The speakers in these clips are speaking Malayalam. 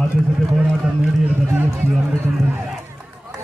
ആദ്യ സെറ്റ് പോരാട്ടം നേടിയെടുത്ത ബി എഫ് സി അമ്പത്തൊമ്പത്.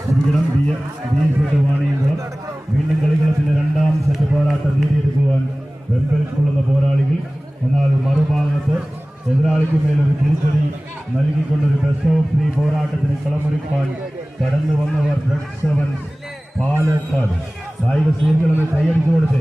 ക്ഷമിക്കണം ബി ബി സെറ്റ് വീണ്ടും കളികളത്തിന്റെ രണ്ടാം സെറ്റ് പോരാട്ടം നേടിയെടുക്കുവാൻ വെമ്പൽ കൊള്ളുന്ന പോരാളികൾ. എന്നാൽ മറുഭാഗത്ത് എതിരാളിക്ക് മേലൊരു തിരിച്ചടി നൽകിക്കൊണ്ടൊരു ബെസ്റ്റ് ഓഫ് ത്രീ പോരാട്ടത്തിന് കളമൊരുക്കാൻ കടന്നു വന്നവർ റെഡ് സെവൻസ് പാലക്കാട്. കായിക സ്ത്രീകളൊന്ന് കൈയടിച്ചു കൊടുത്ത്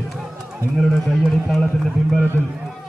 നിങ്ങളുടെ കൈയടിത്താളത്തിന്റെ പിൻബലത്തിൽ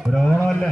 ഒരു ഓണമല്ലേ?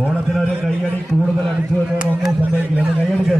ഓണത്തിന് ഒരു കൈയടി കൂടുതൽ അടിച്ചു എന്നൊന്നും ഒന്നും സംഭവിക്കില്ല. ഒന്ന് കൈയടിക്ക്.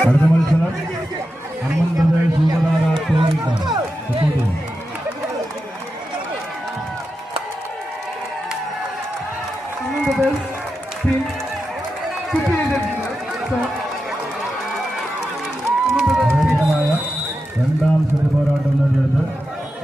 അടുത്ത മത്സരം അമ്മൻ പ്രദേശ് ചെയ്യും Another team. സെറ്റ് പോരാട്ടം നേടിയെടുത്ത്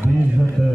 ബി സെറ്റ്